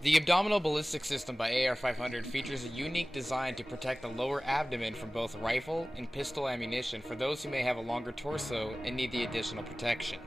The abdominal ballistic system by AR-500 features a unique design to protect the lower abdomen from both rifle and pistol ammunition for those who may have a longer torso and need the additional protection.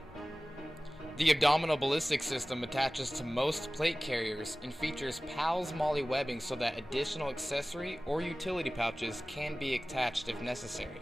The abdominal ballistic system attaches to most plate carriers and features PALS MOLLE webbing so that additional accessory or utility pouches can be attached if necessary.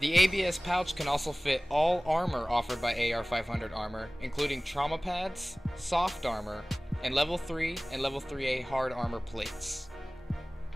The ABS pouch can also fit all armor offered by AR-500 armor, including trauma pads, soft armor, and level 3 and level 3A hard armor plates.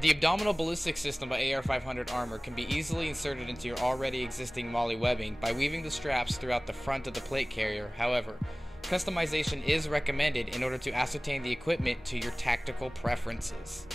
The abdominal ballistic system by AR-500 armor can be easily inserted into your already existing MOLLE webbing by weaving the straps throughout the front of the plate carrier, however, customization is recommended in order to ascertain the equipment to your tactical preferences.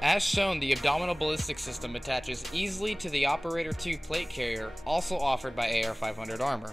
As shown, the abdominal ballistic system attaches easily to the Operator 2 plate carrier, also offered by AR-500 armor.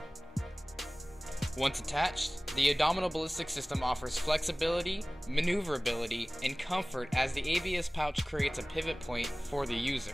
Once attached, the abdominal ballistic system offers flexibility, maneuverability, and comfort as the ABS pouch creates a pivot point for the user.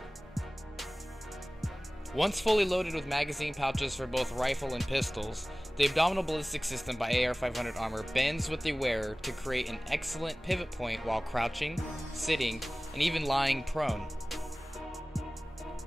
Once fully loaded with magazine pouches for both rifle and pistols, the abdominal ballistic system by AR-500 armor bends with the wearer to create an excellent pivot point while crouching, sitting, and even lying prone.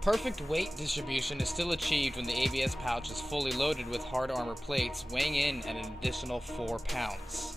Perfect weight distribution is still achieved when the ABS pouch is fully loaded with hard armor plates weighing in at an additional 4 pounds.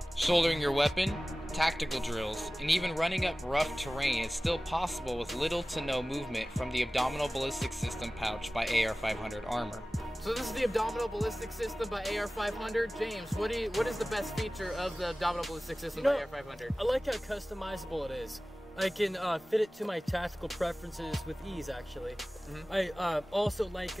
Shouldering your weapon, tactical drills, and even running up rough terrain is still possible with little to no movement from the abdominal ballistic system pouch by AR-500 armor. So this is the abdominal ballistic system by AR-500. James, what do you, what is the best feature of the abdominal ballistic system You by AR-500? I like how customizable it is. I can uh, fit it to my tactical preferences with ease. Actually, Mm-hmm. I uh, also like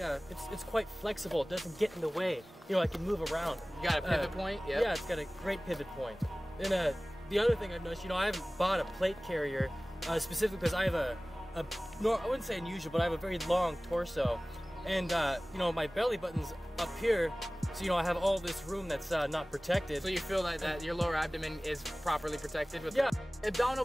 uh, it's it's quite flexible. It doesn't get in the way. You know, I can move around. You got a pivot Uh, point? Yep. Yeah, it's got a great pivot point. And uh, the other thing I've noticed, you know, I haven't bought a plate carrier uh, specifically because I have a, a no, I wouldn't say unusual, but I have a very long torso, and uh, you know, my belly button's up here, so you know, I have all this room that's uh, not protected. So you feel like that your lower abdomen is properly protected with Yeah. Abdominal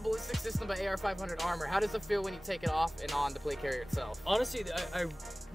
ballistic system by AR-500 armor. How does it feel when you take it off and on the plate carrier itself? Honestly, I, I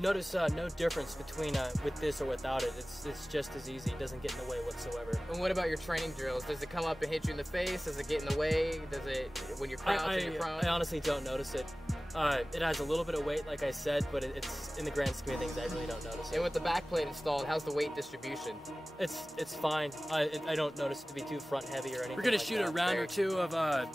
notice uh, no difference between uh, with this or without it. It's it's just as easy. It doesn't get in the way whatsoever. And what about your training drills? Does it come up and hit you in the face? Does it get in the way? Does it when you're I, crouching, you're I, prone? I honestly don't notice it. Uh, it has a little bit of weight, like I said, but it, it's in the grand scheme of things, I really don't notice It. and with the back plate installed, how's the weight distribution? It's it's fine. I it, I don't notice it to be too front heavy or anything. We're gonna like shoot a round Fair. or two of uh,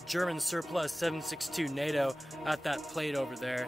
German surplus 762 NATO at that plate over there.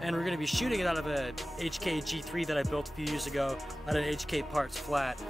And we're gonna be shooting it out of a HK G3 that I built a few years ago at an HK Parts flat.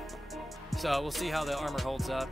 So we'll see how the armor holds up.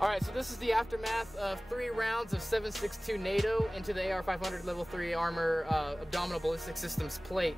All right, so this is the aftermath of three rounds of 7.62 NATO into the AR-500 Level 3 Armor uh, Abdominal Ballistic Systems plate.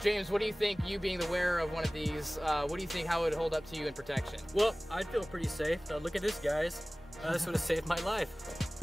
James, what do you think, you being the wearer of one of these, uh, what do you think, how would it hold up to you in protection? Well, I'd feel pretty safe. Uh, look at this, guys. Uh, this would have saved my life.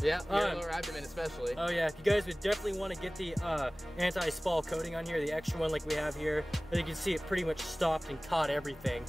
Yeah, your Uh, lower abdomen especially. Oh yeah, you guys would definitely want to get the uh, anti-spall coating on here, the extra one like we have here. And you can see it pretty much stopped and caught everything.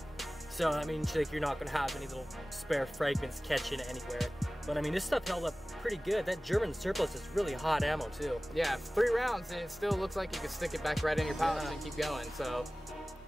So I mean, like you're not gonna have any little spare fragments catching anywhere. But I mean, this stuff held up pretty good. That German surplus is really hot ammo too. yeah, three rounds, and it still looks like you could stick it back right in your pouch Yeah. and keep going. So,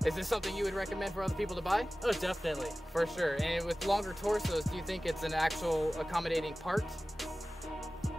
is this something you would recommend for other people to buy? Oh, definitely. For sure. And with longer torsos, do you think it's an actual accommodating part?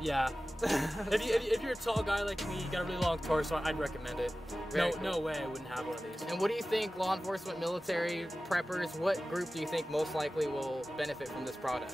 Yeah. if, you, if, you, if you're a tall guy like me, you got a really long torso, I'd recommend it. Very no, cool. no way I wouldn't have one of these. And what do you think, law enforcement, military, preppers, what group do you think most likely will benefit from this product?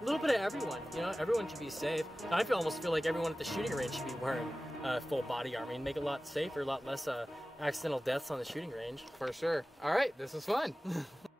A little bit of everyone, you know, everyone should be safe. I feel almost feel like everyone at the shooting range should be wearing uh, full body armor and make it a lot safer, a lot less uh, accidental deaths on the shooting range. For sure. All right, this was fun.